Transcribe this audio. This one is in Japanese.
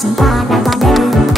し現れる